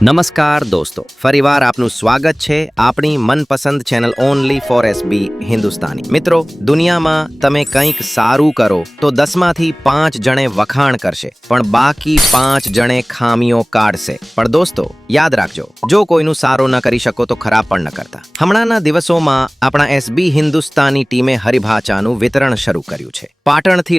નમસ્કાર દોસ્તો, ફરીવાર આપનું સ્વાગત છે આપણી મનપસંદ channel only for S B Hindustani. મિત્રો, દુનિયામાં તમે કંઈક સારું કરો તો દસમાંથી પાંચ જણે વખાણ કરશે, પણ બાકી પાંચ જણે ખામીઓ કાઢશે. પણ દોસ્તો, યાદ રાખજો, જો કોઈનું સારું ન કરી શકો તો ખરાબ પણ ન કરતા. હમણાંના દિવસોમાં આપણા એસબી હિન્દુસ્તાની ટીમે હરિભાચાનું વિતરણ શરૂ કર્યું છે. પાટણથી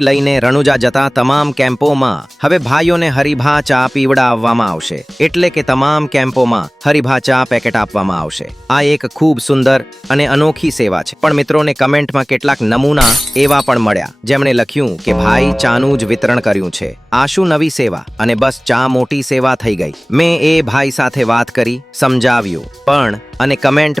લઈને રણુજા જતા તમામ કેમ્પોમાં હવે ભાઈઓને હરિભા ચા પીવડાવવામાં આવશે. એટલે કે તમામ કેમ્પોમાં હરિભા ચા પેકેટ આપવામાં આવશે. આ એક ખૂબ સુંદર અને અનોખી સેવા છે. પણ મિત્રોને કમેન્ટમાં કેટલાક નમૂના એવા પણ મળ્યા. જેમણે લખ્યું કે, ભાઈ, ચાનું જ વિતરણ કર્યું છે. આ શું નવી સેવા અને બસ ચા મોટી સેવા થઈ ગઈ. મેં એ ભાઈ સાથે વાત કરી, સમજાવ્યું, પણ અને કમેન્ટ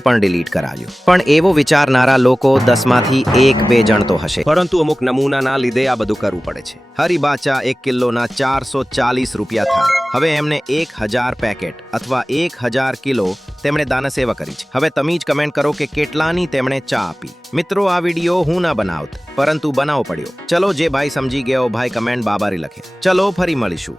પણ ડિલીટ કરાવ્યું પણ એવો વિચારનારા લોકો દસમાંથી એક બે જણ તો હશે. પરંતુ અમુક નમૂનાના લીધે આ બધું કરવું પડે છે. હરિબાચા એક કિલ્લોના ચારસો ચાલીસ રૂપિયા થાય. હવે એમને એક હજાર પેકેટ અથવા એક હજાર કિલો તેમણે દાનસેવા કરી છે. હવે તમે જ કમેન્ટ કરો કે કેટલાની તેમણે ચા આપી. મિત્રો, આ વીડિયો હું ના બનાવત, પરંતુ બનાવો પડ્યો. ચલો, જે ભાઈ સમજી ગયો, ભાઈ કમેન્ટ બાબારી લખે. ચલો, ફરી મળીશું.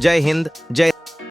જય હિન્દ, જય